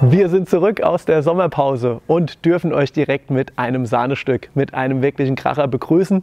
Wir sind zurück aus der Sommerpause und dürfen euch direkt mit einem Sahnestück, mit einem wirklichen Kracher begrüßen.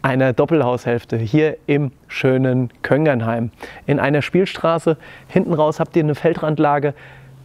Einer Doppelhaushälfte hier im schönen Köngernheim. In einer Spielstraße. Hinten raus habt ihr eine Feldrandlage.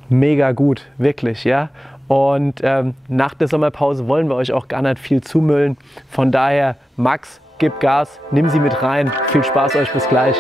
Mega gut, wirklich, ja. Und ähm, nach der Sommerpause wollen wir euch auch gar nicht viel zumüllen. Von daher, Max, gib Gas, nimm sie mit rein. Viel Spaß euch, bis gleich.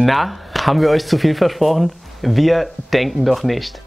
Na, haben wir euch zu viel versprochen? Wir denken doch nicht.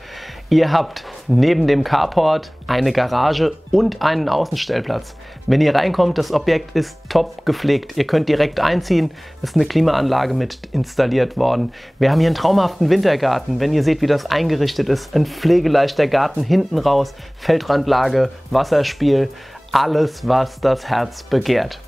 Ihr habt neben dem Carport eine Garage und einen Außenstellplatz. Wenn ihr reinkommt, das Objekt ist top gepflegt. Ihr könnt direkt einziehen. Es ist eine Klimaanlage mit installiert worden. Wir haben hier einen traumhaften Wintergarten. Wenn ihr seht, wie das eingerichtet ist, ein pflegeleichter Garten hinten raus, Feldrandlage, Wasserspiel, alles, was das Herz begehrt.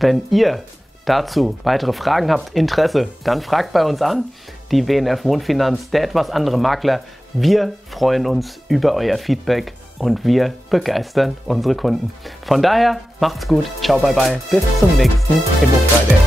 Wenn ihr dazu weitere Fragen habt, Interesse, dann fragt bei uns an. Die WNF Wohnfinanz, der etwas andere Makler. Wir freuen uns über euer Feedback und wir begeistern unsere Kunden. Von daher macht's gut, ciao, bye bye, bis zum nächsten Immo Friday.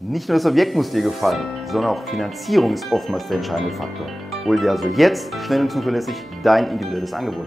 Nicht nur das Objekt muss dir gefallen, sondern auch Finanzierung ist oftmals der entscheidende Faktor. Hol dir also jetzt schnell und zuverlässig dein individuelles Angebot.